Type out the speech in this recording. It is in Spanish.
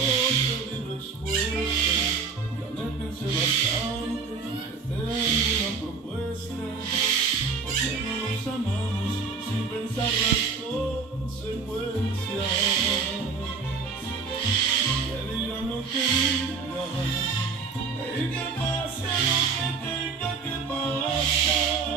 Mi respuesta, ya me pensé bastante, me detendí la propuesta, porque nos amamos sin pensar las consecuencias. Ya digan lo que digan, y que pase lo que tenga que pasar.